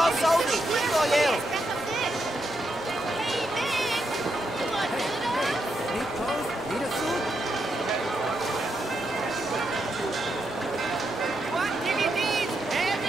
Nós só o destino olheu.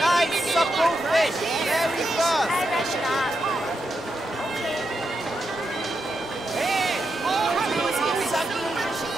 Nice, supple fish, very fast.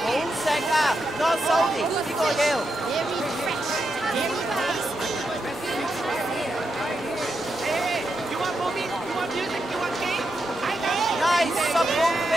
Ou seca, nós só o destino olheu.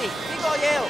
Nice these.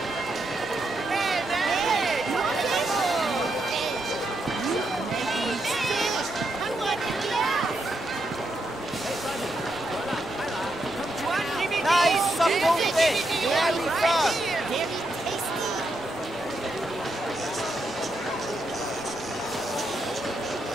supple Hey, fish. give me these Very right here. Very tasty.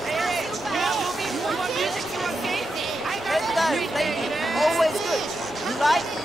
Hey, you want movies? You want music? You want games? I got. Always good. You like?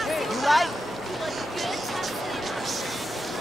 You like? You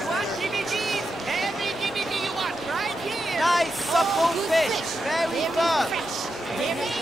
want DVDs? Every DVD you want, right here. Nice supple Good fish. fish. Very Very firm. fresh. Very.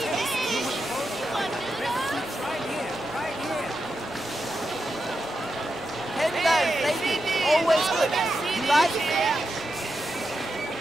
Want noodles? Right here, right here. Head down. Hey, Flaky. Always good. You like? here.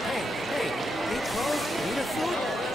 Hey, hey, meatballs, need a soup?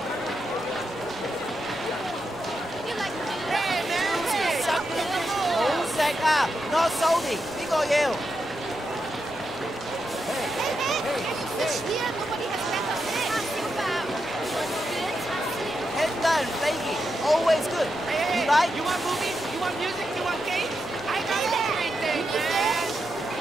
Nobody has better fish. Want good, tasty? Head down. Flaky. Always good. Hey, hey, You like? You want movies? You want music? You want games? I got everything, man.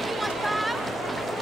You want pop?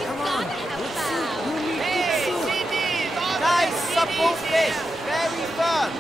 You Come on, gotta have it's pop. soup. You need good Hey. CDs, Nice supple fish. Very firm.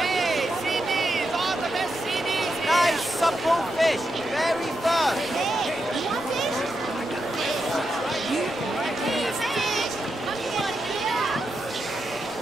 Hey, CDs, all the best CDs here. Nice supple fish. Very firm. Hey,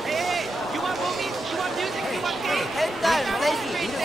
hey, you want movies? You want music? You want games? Head down.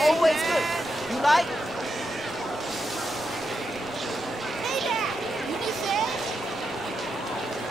Always good. You like?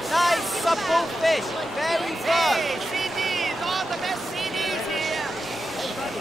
Nice supple fish. Very fun. Hey, CDs. All the best CDs here. Hey, hey,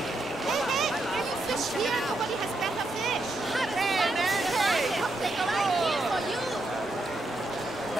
hey. Can you fish here? Nobody has better fish. Hey, man. Hey. Take a ride here for you.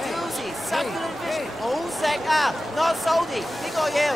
Juicy, succulent fish. Oh, set up. Not salty. Big on you.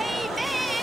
Hey, man.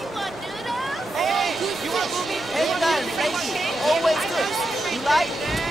You want noodles? Hey, you want movie? Hey, man, Fresh. Always good. You like? You?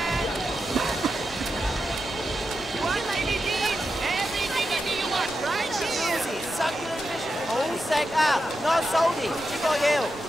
Want, right here. Juicy. Succulent fish. All